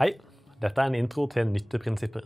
Hei, dette er en intro til nytteprinsippet.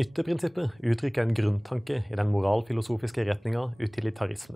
Nytteprinsippet uttrykker en grunntanke i den moralfilosofiske retninga utilitarisme.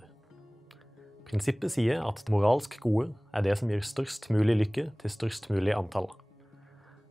Prinsippet sier at det moralsk gode er det som gir størst mulig lykke til størst mulig antall.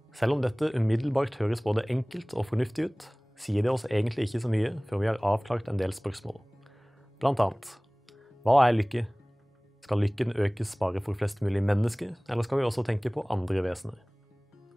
Selv om dette umiddelbart høres både enkelt og fornuftig ut, sier det oss egentlig ikke så mye før vi har avklart en del spørsmål. Blant annet hva er lykke? Skal lykken økes bare for flest mulig mennesker, eller skal vi også tenke på andre vesener?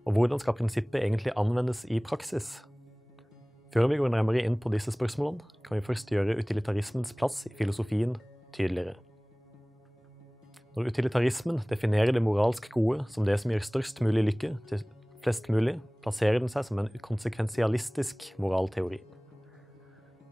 Og hvordan skal prinsippet egentlig anvendes i praksis? Før vi går nærmere inn på disse spørsmålene, kan vi først gjøre utilitarismens plass i filosofien tydeligere. Når utilitarismen definerer det moralsk gode som det som gir størst mulig lykke til flest mulig, plasserer den seg som en konsekvensialistisk moralteori.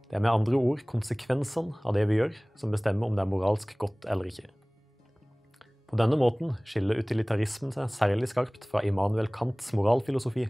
Det er med andre ord konsekvensene av det vi gjør, som bestemmer om det er moralsk godt eller ikke. På denne måten skiller utilitarismen seg særlig skarpt fra Immanuel Kants moralfilosofi,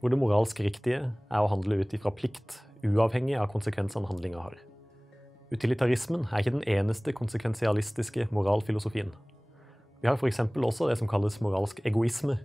hvor det moralsk riktige er å handle ut ifra plikt, uavhengig av konsekvensene handlinga har. Utilitarismen er ikke den eneste konsekvensialistiske moralfilosofien. Vi har f.eks. også det som kalles moralsk egoisme,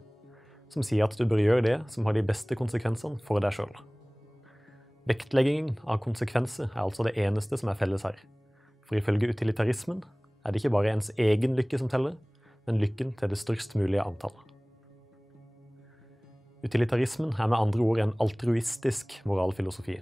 som sier at du bør gjøre det som har de beste konsekvensene for deg sjøl. Vektleggingen av konsekvenser er altså det eneste som er felles her. For ifølge utilitarismen er det ikke bare ens egen lykke som teller, men lykken til det størst mulige antall. Utilitarismen er med andre ord en altruistisk moralfilosofi.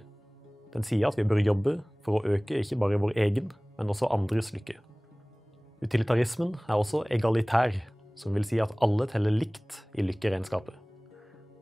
Den sier at vi bør jobbe for å øke ikke bare vår egen, men også andres lykke. Utilitarismen er også egalitær, som vil si at alle teller likt i lykkeregnskapet.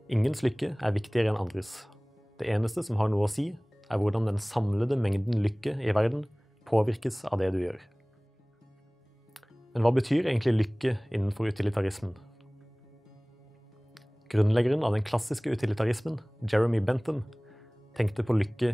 Ingens lykke er viktigere enn andres. Det eneste som har noe å si, er hvordan den samlede mengden lykke i verden påvirkes av det du gjør. Men hva betyr egentlig lykke innenfor utilitarismen? Grunnleggeren av den klassiske utilitarismen, Jeremy Bentham, tenkte på lykke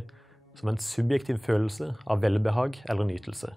som en subjektiv følelse av velbehag eller nytelse.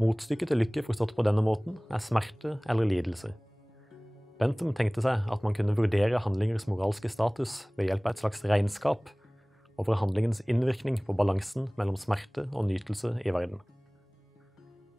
Motstykket til lykke forstått på denne måten er smerte eller lidelse. Bentham tenkte seg at man kunne vurdere handlingers moralske status ved hjelp av et slags regnskap over handlingens innvirkning på balansen mellom smerte og nytelse i verden.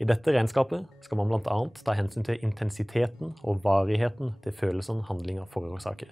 I dette regnskapet skal man bl.a. ta hensyn til intensiteten og varigheten til følelsene handlinga forårsaker.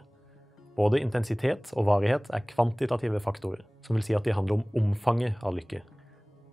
Både intensitet og varighet er kvantitative faktorer, som vil si at de handler om omfanget av lykke.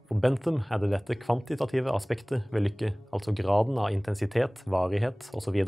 For Bentham er det dette kvantitative aspektet ved lykke, altså graden av intensitet, varighet osv.,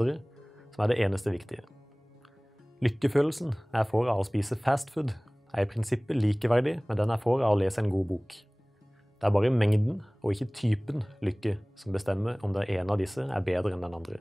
som er det eneste viktige. Lykkefølelsen jeg får av å spise fastfood, er i prinsippet likeverdig med den jeg får av å lese en god bok. Det er bare mengden, og ikke typen lykke, som bestemmer om den ene av disse er bedre enn den andre.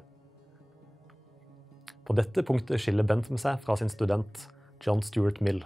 På dette punktet skiller Bentham seg fra sin student John Stuart Mill.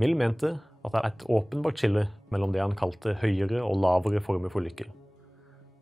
Mill mente at det er et åpenbart skille mellom det han kalte høyere og lavere former for lykke.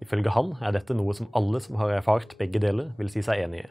Ifølge han er dette noe som alle som har erfart begge deler, vil si seg enig i.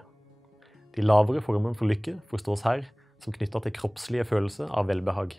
De lavere formene for lykke forstås her som knytta til kroppslige følelser av velbehag,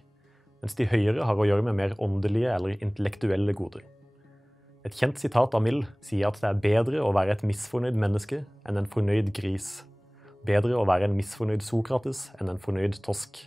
mens de høyere har å gjøre med mer åndelige eller intellektuelle goder. Et kjent sitat av Mill sier at det er bedre å være et misfornøyd menneske enn en fornøyd gris. Bedre å være en misfornøyd Sokrates enn en fornøyd tosk.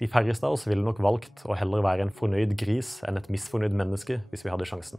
De færreste av oss ville nok valgt å heller være en fornøyd gris enn et misfornøyd menneske hvis vi hadde sjansen.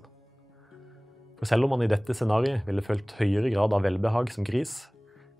For selv om man i dette scenarioet ville følt høyere grad av velbehag som gris,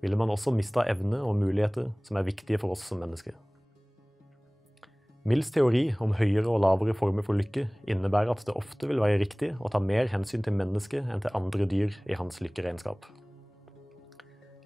ville man også mista evne og muligheter som er viktige for oss som mennesker. Mills teori om høyere og lavere former for lykke innebærer at det ofte vil være riktig å ta mer hensyn til mennesket enn til andre dyr i hans lykkeregnskap.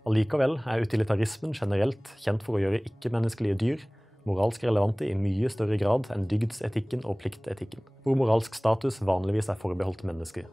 Allikevel er utilitarismen generelt kjent for å gjøre ikke-menneskelige dyr moralsk relevante i mye større grad enn dygdsetikken og pliktetikken, hvor moralsk status vanligvis er forbeholdt mennesket.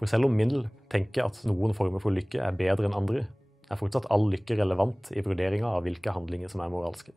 For selv om Mill tenker at noen former for lykke er bedre enn andre, er fortsatt all lykke relevant i vurderinga av hvilke handlinger som er moralske.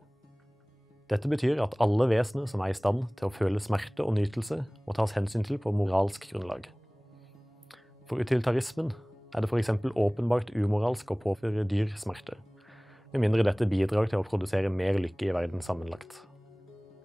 Dette betyr at alle vesener som er i stand til å føle smerte og nytelse, må tas hensyn til på moralsk grunnlag. For utilitarismen er det f.eks. åpenbart umoralsk å påføre dyr smerte, med mindre dette bidrar til å produsere mer lykke i verden sammenlagt.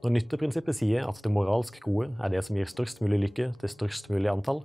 Når nytteprinsippet sier at det moralsk gode er det som gir størst mulig lykke til størst mulig antall,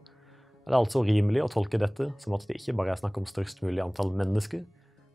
er det altså rimelig å tolke dette som at det ikke bare er snakk om størst mulig antall mennesker,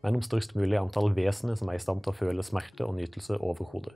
men om størst mulig antall vesener som er i stand til å føle smerte og nytelse overhodet.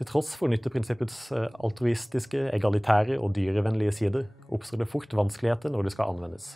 Til tross for nytteprinsippets eh, altruistiske, egalitære og dyrevennlige sider, oppstår det fort vanskeligheter når det skal anvendes.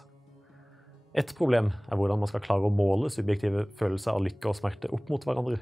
Et problem er hvordan man skal klare å måle subjektive følelser av lykke og smerte opp mot hverandre.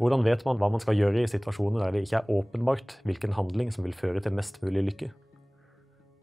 Hvordan vet man hva man skal gjøre i situasjoner der det ikke er åpenbart hvilken handling som vil føre til mest mulig lykke?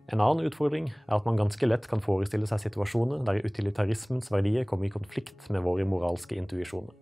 En annen utfordring er at man ganske lett kan forestille seg situasjoner der utilitarismens verdier kommer i konflikt med våre moralske intuisjoner.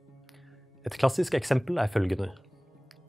Et klassisk eksempel er følgende.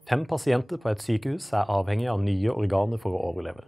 Fem pasienter på et sykehus er avhengig av nye organer for å overleve.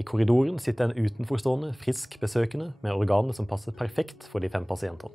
I korridoren sitter en utenforstående, frisk besøkende med organer som passer perfekt for de fem pasientene.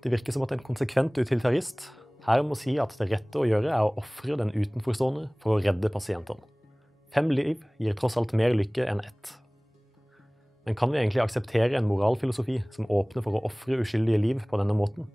Det virker som at en konsekvent utilitarist her må si at det rette å gjøre er å ofre den utenforstående for å redde pasientene. Fem liv gir tross alt mer lykke enn ett. Men kan vi egentlig akseptere en moralfilosofi som åpner for å ofre uskyldige liv på denne måten?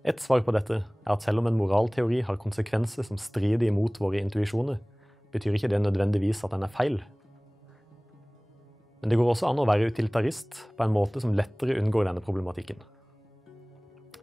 Et svar på dette er at selv om en moralteori har konsekvenser som strider imot våre intuisjoner, betyr ikke det nødvendigvis at den er feil. Men det går også an å være utilitarist på en måte som lettere unngår denne problematikken.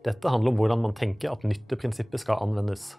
Dette handler om hvordan man tenker at nytteprinsippet skal anvendes.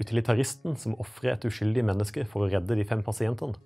Utilitaristen som ofrer et uskyldig menneske for å redde de fem pasientene,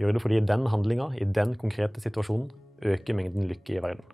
gjør det fordi den handlinga i den konkrete situasjonen øker mengden lykke i verden.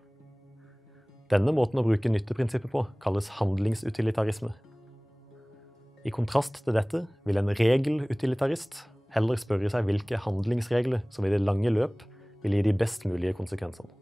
Denne måten å bruke nytteprinsippet på kalles handlingsutilitarisme. I kontrast til dette vil en regelutilitarist heller spørre seg hvilke handlingsregler som i det lange løp vil gi de best mulige konsekvensene.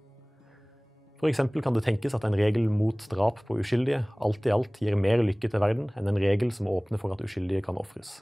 F.eks. kan det tenkes at en regel mot drap på uskyldige alt i alt gir mer lykke til verden enn en regel som åpner for at uskyldige kan ofres.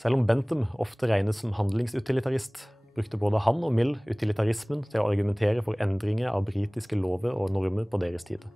Selv om Bentham ofte regnes som handlingsutilitarist, brukte både han og Mill utilitarismen til å argumentere for endringer av britiske lover og normer på deres tid.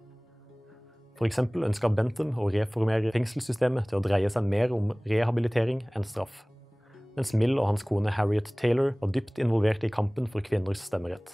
F.eks. ønska Bentham å reformere fengselssystemet til å dreie seg mer om rehabilitering enn straff mens Mill og hans kone Harriet Taylor var dypt involvert i kampen for kvinners stemmerett.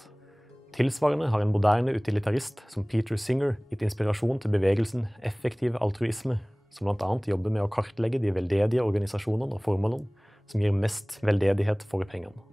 Tilsvarende har en moderne utilitarist som Peter Singer gitt inspirasjon til bevegelsen effektiv altruisme, som bl.a. jobber med å kartlegge de veldedige organisasjonene og formålene som gir mest veldedighet for pengene.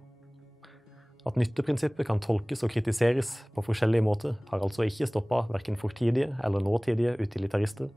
At nytteprinsippet kan tolkes og kritiseres på forskjellige måter, har altså ikke stoppa verken fortidige eller nåtidige utilitarister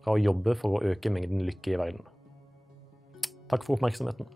fra å jobbe for å øke mengden lykke i verden. Takk for oppmerksomheten.